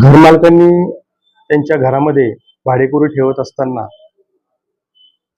घरमालकांनी त्यांच्या घरामध्ये भाडेकरू ठेवत असताना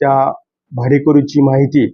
त्या भाडेकरूची माहिती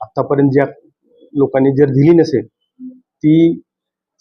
आतापर्यंत ज्या लोकांनी जर दिली नसेल ती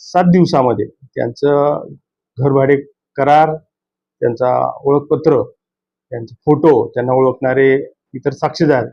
सात दिवसामध्ये त्यांचं घरभाडे करार त्यांचा ओळखपत्र त्यांचा फोटो त्यांना ओळखणारे इतर साक्षीदार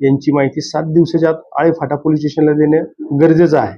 यांची माहिती सात दिवसाच्या आत आळेफाटा पोलीस स्टेशनला देणे गरजेचं आहे.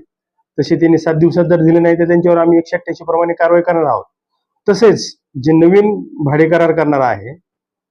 तसे त्यांनी सात दिवसात जर दिले नाही तर त्यांच्यावर आम्ही एकशे अठ्ठ्याऐंशी प्रमाणे कारवाई करणार आहोत. तसेच जे नवीन भाडे करार करणार आहे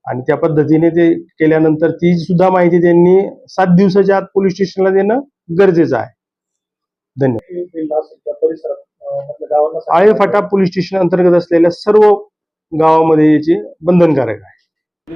आणि त्या पद्धतीने ते केल्यानंतर ती सुद्धा माहिती त्यांनी सात दिवसाच्या आत पोलीस स्टेशनला देणं गरजेचं आहे. धन्यवाद. आळेफाटा पोलीस स्टेशन अंतर्गत असलेल्या सर्व गावामध्ये याचे बंधनकारक आहे.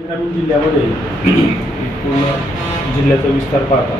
ग्रामीण जिल्ह्यामध्ये जिल्ह्याचा विस्तार पाहता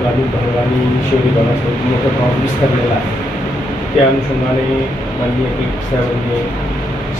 ग्रामीण भाग आणि शहरी भागाचा मोठ्या प्रमाणात विस्तारलेला आहे. त्या अनुषंगाने माननीय कलेक्टर साहेबांनी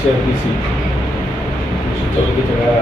सी आर पी सी एकशे चौवेचाळीसच्या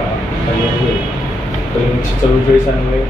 कार्यान्वये कलम एकशे चव्वेचाळीस अन्वये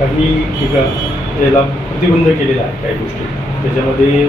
काही ठिकाण याला प्रतिबंध केलेला आहे काही गोष्टी. त्याच्यामध्ये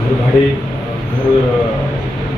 घरभाडे घर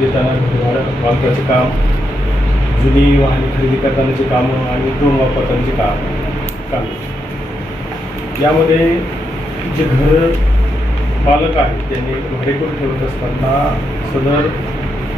देताना घरभाडं बांधकाचं काम जुनी वाहने खरेदी करतानाचे कामं आणि ड्रोन वापरतानाचे काम. काम. यामध्ये जे घर पालक आहेत त्यांनी भाडेकरू ठेवत असताना सदर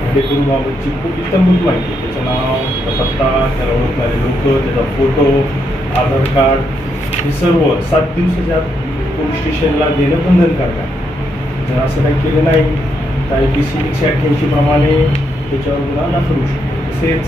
भाडेकरूबाबतची खूप इतंभूत माहिती त्याचं नाव त्याचा पत्ता त्याला ओळखणारे लोक त्याचा फोटो आधार कार्ड हे सर्व सात दिवसाच्या पोलीस स्टेशनला देणं बंधनकारक आहे. जर असं काही केलं नाही तर आय पी सी एकशे अठ्ठ्याऐंशी प्रमाणे त्याच्यावर गुन्हा दाखल होऊ शकतो. तसेच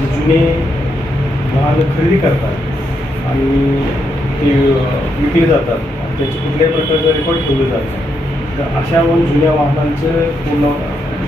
जे जुने वाहनं खरेदी करतात आणि ते विकले जातात त्याचे कुठल्याही प्रकारचं रेकॉर्ड ठेवलं जात नाही. तर अशा मग जुन्या वाहनांचं पूर्ण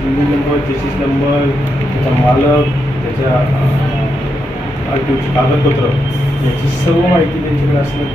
इंजिन नंबर चेसिस नंबर त्याचा मालक त्याच्या आर टी कागदपत्र याची सर्व माहिती त्यांच्याकडे असणं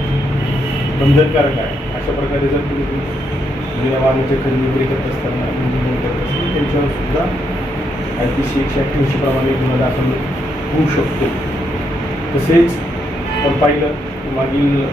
बंधनकारक आहे. अशा प्रकारे जर तुम्ही जुन्या वाहनाची खरेदी विक्री करत असताना नोंदणी करत असताना त्यांच्यावर सुद्धा आय पी सी एकशे अठ्ठ्याऐंशी प्रमाणे गुन्हा दाखल होऊ शकतो. तसेच आपण पाहिलं मागील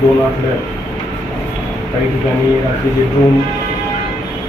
दोन आठवड्यात काही ठिकाणी रात्रीचे ड्रोन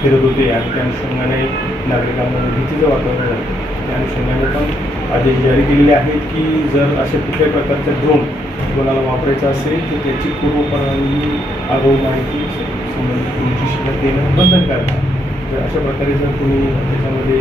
फिरत होते आणि त्या अनुषंगाने नागरिकांमध्ये भीतीचं वातावरण आहे त्या अनुषंगाने पण आदेश जारी केलेले आहेत की जर अशा कुठल्याही प्रकारचा ड्रोन कोणाला वापरायचा असेल तर त्याची पूर्वपरवानगी आगाऊ माहिती संबंधित तुमची स्टेशनला देणं बंधनकारक आहे तर अशा प्रकारे जर तुम्ही त्याच्यामध्ये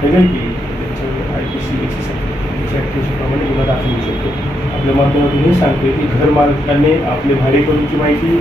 हेगल केली तर आय पी सी एकशे एकशे अठ्ठ्याऐंशी प्रमाणे गुन्हा दाखल होऊ शकतो. आपल्या माध्यमातून हे सांगते की घर मालकांनी आपले भाडेकरूची माहिती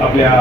आपल्या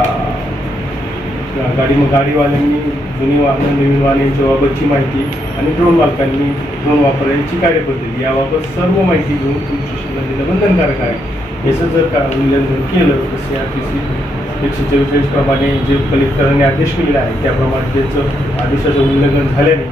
गाडी गाडीवाल्यांनी जुनी वाहनं नवीन वाहनांच्या बाबतची माहिती आणि ड्रोन मालकांनी ड्रोन वापरायची कार्यपद्धती याबाबत सर्व माहिती घेऊन पोलीस स्टेशनला देणं बंधनकारक आहे. याचं जर का उल्लंघन केलं तर सी आर पी सी एकशे चव्वेचाळीस प्रमाणे जे कलेक्टरांनी आदेश केलेला आहे त्याप्रमाणे त्याचं आदेशाचं उल्लंघन झाल्याने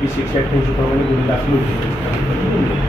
आय पी सी एकशे अठ्ठ्याऐंशी प्रमाणे गुन्हे दाखल होऊ शकतात